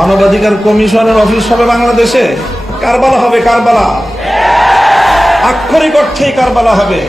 মানবাধিকার কমিশনের অফিস হবে বাংলাদেশে। কারবালা হবে কারবালা। আক্ষরিক অর্থেই কারবালা হবে।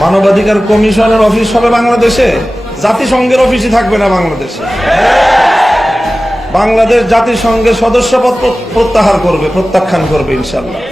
মানবাধিকার কমিশনের অফিস হবে বাংলাদেশে। জাতিসংঘের অফিসই থাকবে না বাংলাদেশে। বাংলাদেশ জাতিসংঘের সদস্যপদ প্র- প্রত্যাহার করবে, প্রত্যাখ্যান করবে ইনশাল্লাহ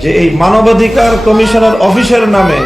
যে এই মানবাধিকার কমিশনের অফিসের নামে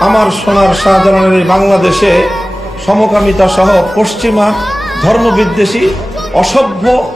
আমার সোনার শাহজালানের এই বাংলাদেশে সমকামিতা সহ পশ্চিমা ধর্মবিদ্বেষী অসভ্য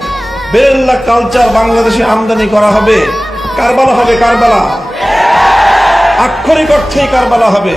বেরেল্লা কালচার বাংলাদেশে আমদানি করা হবে। কারবালা হবে কারবালা। আক্ষরিক অর্থেই কারবালা হবে।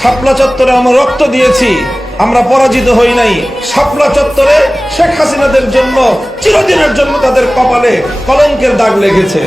শাপলা চত্বরে আমরা রক্ত দিয়েছি, আমরা পরাজিত হই নাই। শাপলা চত্বরে শেখ হাসিনাদের জন্য, চিরদিনের জন্য তাদের কপালে কলঙ্কের দাগ লেগেছে।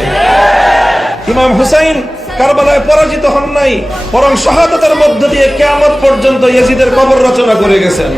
ইমাম হুসাইন কারবালায় পরাজিত হন নাই, বরং শাহাদাতের মধ্য দিয়ে কেয়ামত পর্যন্ত ইয়াজিদের কবর রচনা করে গেছেন।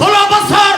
ষোলো বছর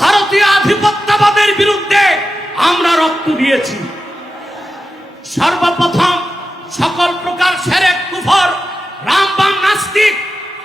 ভারতীয় আধিপত্যবাদের বিরুদ্ধে আমরা রক্ত দিয়েছি। সর্বপ্রথম সকল প্রকার সেরেক, কুফর রামবাম নাস্তিক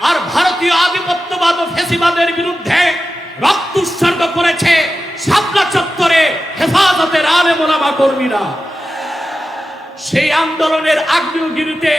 আর ভারতীয় আধিপত্যবাদ ও ফেসিবাদের বিরুদ্ধে রক্ত উৎসর্গ করেছে শাপলা চত্বরে হেফাজতের আলে মোলামা কর্মীরা। সেই আন্দোলনের আগ্নেয়গিরিতে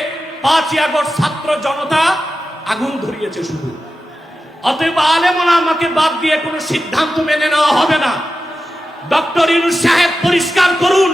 পাঁচই আগস্ট ছাত্র জনতা আগুন ধরিয়েছে শুধু। অতএব আলেমনা আমাকে বাদ দিয়ে কোনো সিদ্ধান্ত মেনে নেওয়া হবে না। ডক্টর ইউনুস সাহেব, পরিষ্কার করুন,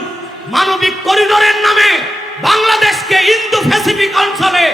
মানবিক করিডোরের নামে বাংলাদেশকে ইন্দো প্যাসিফিক অঞ্চলে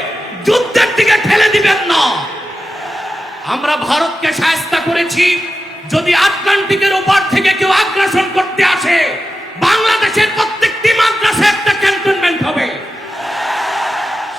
যুদ্ধের দিকে ঠেলে দিবেন না। আমরা ভারতকে সাহায্য করেছি, যদি আটলান্টিকের উপর থেকে কেউ আগ্রাসন করতে আসে, বাংলাদেশের প্রত্যেকটি মাদ্রাসা একটা ক্যান্টনমেন্ট হবে।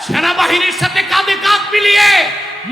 সেনাবাহিনীর সাথে কাঁধে কাঁধ মিলিয়ে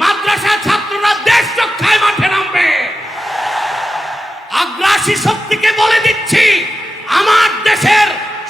মাদ্রাসা ছাত্ররা দেশ রক্ষায় মাঠে নামবে। আগ্রাসী শক্তিকে বলে দিচ্ছি, আমার দেশের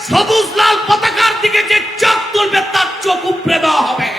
সবুজ লাল পতাকার দিকে যে চোখ তুলবে, তার চোখ উপড়ে দেওয়া হবে।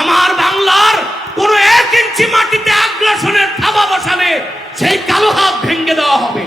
আমার বাংলার কোন এক ইঞ্চি মাটিতে আগ্রাসনের থাবা বসালে সেই কালো হাত ভেঙে দেওয়া হবে।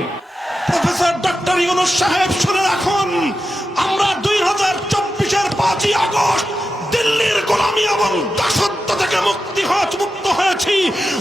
প্রফেসর ডক্টর ইউনুস সাহেব, শুনে রাখুন, আমরা দুই হাজার চব্বিশের পাঁচই আগস্ট দিল্লির গোলামি এবং থেকে মুক্তি হয়ে মুক্ত হয়েছি।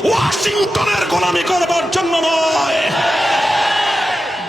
ওয়াশিংটনের গোলামি করবার জন্য নয়।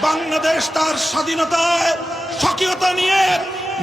বাংলাদেশ তার স্বাধীনতায় স্বকীয়তা নিয়ে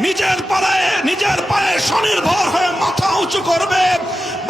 নিজের পায়ে নিজের পায়ে স্বনির্ভর হয়ে মাথা উঁচু করবে।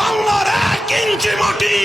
বাংলার এক ইঞ্চি মাটি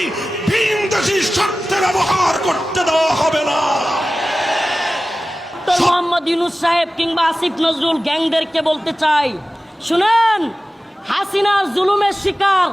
ভিন দেশি স্বার্থে ব্যবহার করতে দেওয়া হবে না। ডক্টর মোহাম্মদ ইউনুস সাহেব কিংবা আসিফ নজরুল গ্যাংদেরকে বলতে চাই, শুনেন, হাসিনার জুলুমের শিকার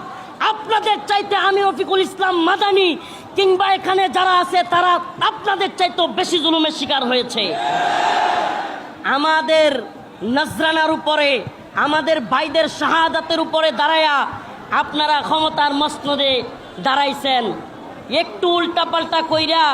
আপনাদের চাইতে আমি রফিকুল ইসলাম মাদানি, কিংবা এখানে যারা আছে তারা আপনাদের চাইতেও বেশি জুলুমের শিকার হয়েছে। আমাদের নজরানার উপরে, আমাদের ভাইদের শাহাদাতের উপরে দাঁড়ায়া আপনারা ক্ষমতার মসনদে দাঁড়াইছেন। একটু উল্টাপাল্টা কইরা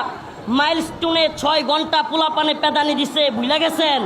মাইলস্টোনে ছয় ঘণ্টা পোলাপানে পেদানি দিছে ভুলে গেছেন?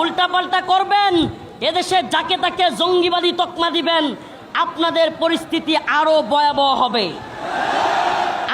উল্টাপাল্টা করবেন? এদেশে যাকে তাকে জঙ্গিবাদী তকমা দিবেন আপনাদের পরিস্থিতি আরও ভয়াবহ হবে।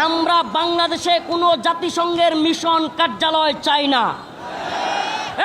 আমরা বাংলাদেশে কোনো জাতিসংঘের মিশন কার্যালয় চাই না।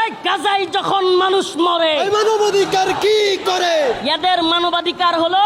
এই গাজাই যখন মানুষ মরে মানবাধিকার কি করে? এদের মানবাধিকার হলো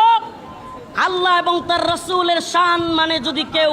আল্লাহ এবং তার রসুলের শান মানে যদি কেউ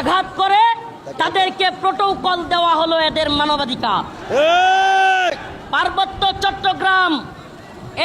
আঘাত করে তাদেরকে প্রোটোকল দেওয়া হলো এদের মানবাধিকার। পার্বত্য চট্টগ্রাম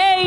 এই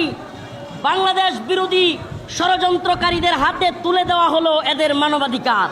বাংলাদেশ বিরোধী ষড়যন্ত্রকারীদের হাতে তুলে দেওয়া হলো এদের মানবাধিকার।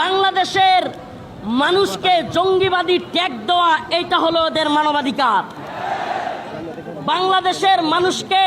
বাংলাদেশের মানুষকে জঙ্গিবাদী ট্যাগ দেওয়া, এইটা হলো এদের মানবাধিকার। বাংলাদেশের মানুষকে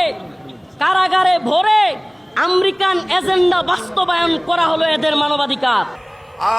কারাগারে ভরে আমেরিকান এজেন্ডা বাস্তবায়ন করা হলো এদের মানবাধিকার।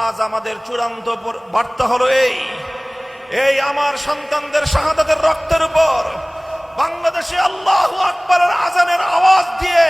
আজ আমাদের চূড়ান্ত বার্তা হলো এই। এই আমার সন্তানদের শাহাদাতের রক্তের উপর বাংলাদেশে আল্লাহ আকবরের দিয়ে,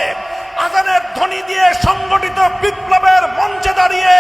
আজানের ধ্বনি দিয়ে সংগঠিত বিপ্লবের মঞ্চে দাঁড়িয়ে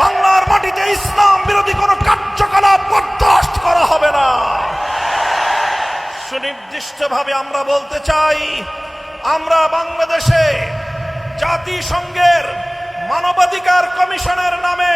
বাংলার মাটিতে ইসলাম বিরোধী কোনো কার্যকলাপ বরদাস্ত করা হবে না। সুনির্দিষ্টভাবে আমরা বলতে চাই, আমরা বাংলাদেশে জাতিসংঘের মানবাধিকার কমিশনের নামে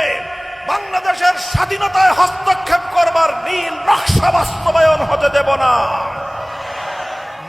বাংলাদেশের স্বাধীনতায় হস্তক্ষেপ করবার নীল নকশা বাস্তবায়ন হতে দেব না।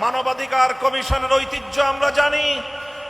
মানবাধিকার কমিশনের ঐতিহ্য আমরা জানি,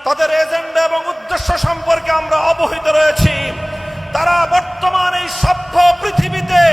তাদের এজেন্ডা এবং উদ্দেশ্য সম্পর্কে আমরা অবহিত রয়েছি। তারা বর্তমান এই সভ্য পৃথিবীতে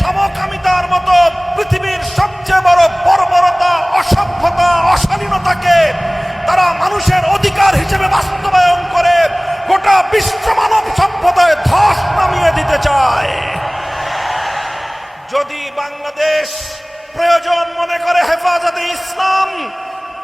সমকামিতার মতো পৃথিবীর সবচেয়ে বড় বর্বরতা, অসভ্যতা, অশালীনতাকে তারা মানুষের অধিকার হিসেবে বাস্তবায়ন করে গোটা বিশ্ব মানব সভ্যতায় ধস নামিয়ে দিতে চায়। যদি বাংলাদেশ প্রয়োজন মনে করে হেফাজতে ইসলাম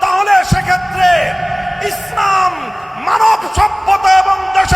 তাহলে সেক্ষেত্রে ইসলাম মানব সভ্যতা এবং দেশের